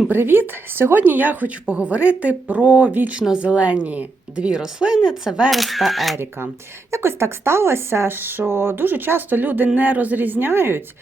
Всім привіт! Сьогодні я хочу поговорити про вічно зелені дві рослини це Верес та Еріка. Якось так сталося, що дуже часто люди не розрізняють,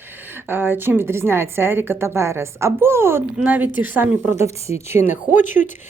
е, чим відрізняється Еріка та Верес, або навіть ті ж самі продавці чи не хочуть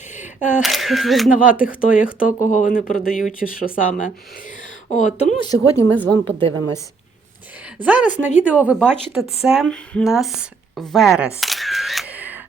е, визнавати, хто є хто, кого вони продають, чи що саме. От, тому сьогодні ми з вами подивимось. Зараз на відео ви бачите, це у нас Верес.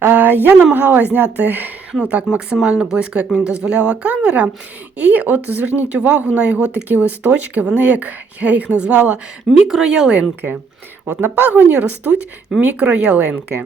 Я намагалася зняти ну так, максимально близько, як мені дозволяла камера. І от зверніть увагу на його такі листочки, вони, як я їх назвала, мікроялинки. От на пагоні ростуть мікроялинки.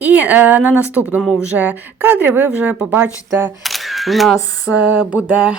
І е, на наступному вже кадрі ви вже побачите, у нас е, буде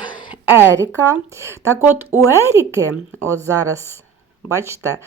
Еріка. Так от у Еріки, от зараз. Бачите,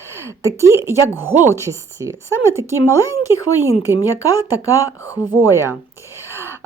такі, як голчасті, саме такі маленькі хвоїнки, м'яка така хвоя,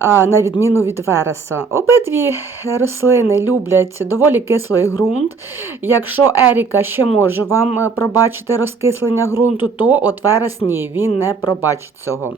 на відміну від вереса. Обидві рослини люблять доволі кислий ґрунт. Якщо Еріка ще може вам е, пробачити розкислення ґрунту, то от верес ні, він не пробачить цього.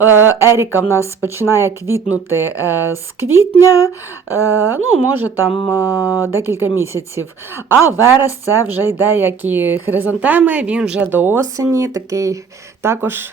Е, Еріка в нас починає квітнути е, з квітня, е, ну, може там декілька місяців. А верес це вже йде, як і хризантеми, він вже до осені, такий також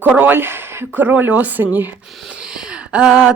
король, король осені.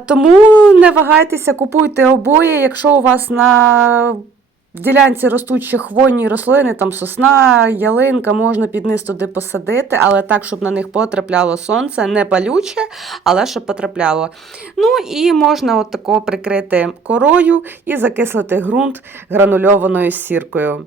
Тому не вагайтеся, купуйте обоє, якщо у вас на в ділянці ростуть ще хвойні рослини, там сосна, ялинка, можна під низ туди посадити, але так, щоб на них потрапляло сонце, не палюче, але щоб потрапляло. Ну і можна от тако прикрити корою і закислити ґрунт гранульованою сіркою.